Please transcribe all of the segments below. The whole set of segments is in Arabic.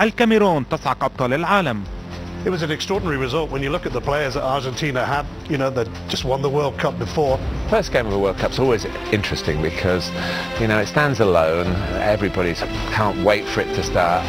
الكاميرون تصعق أبطال العالم It was an extraordinary result when you look at the players that Argentina had, you know, that just won the World Cup before. First game of a World Cup is always interesting because, you know, it stands alone. Everybody can't wait for it to start.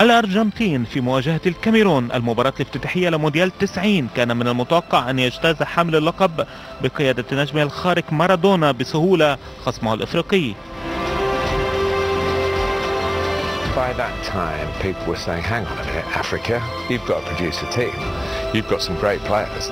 الأرجنتين في مواجهة الكاميرون المباراة الافتتاحية لمونديال 90 كان من المتوقع أن يجتاز حمل اللقب بقيادة نجمه الخارق مارادونا بسهولة خصمه الإفريقي By that time, people were saying, hang on a minute, Africa, you've got to produce a team. You've got some great players.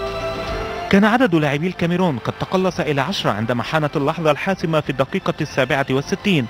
كان عدد لاعبي الكاميرون قد تقلص إلى عشرة عندما حانت اللحظة الحاسمة في الدقيقة السابعة والستين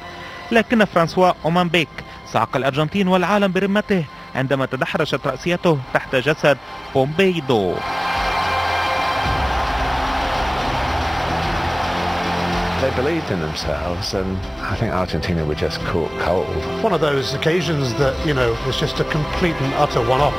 لكن فرانسوا أومانبيك صعق الأرجنتين والعالم برمته عندما تدحرجت رأسيته تحت جسد بومبيدو They believed in themselves, and I think Argentina were just caught cold. One of those occasions that, you know, was just a complete and utter one-off.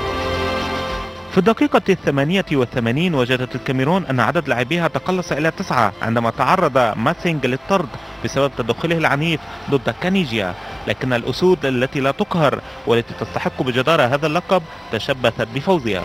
في الدقيقة الثمانية والثمانين وجدت الكاميرون أن عدد لاعبيها تقلص إلى تسعة عندما تعرض ماسينج للطرد بسبب تدخله العنيف ضد كانيجيا لكن الأسود التي لا تقهر والتي تستحق بجدارة هذا اللقب تشبثت بفوزها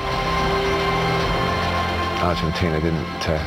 Argentina didn't, uh,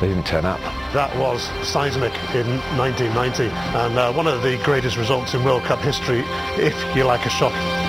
they didn't turn up. That was seismic in 1990 and uh, one of the greatest results in World Cup history, if you like a shock.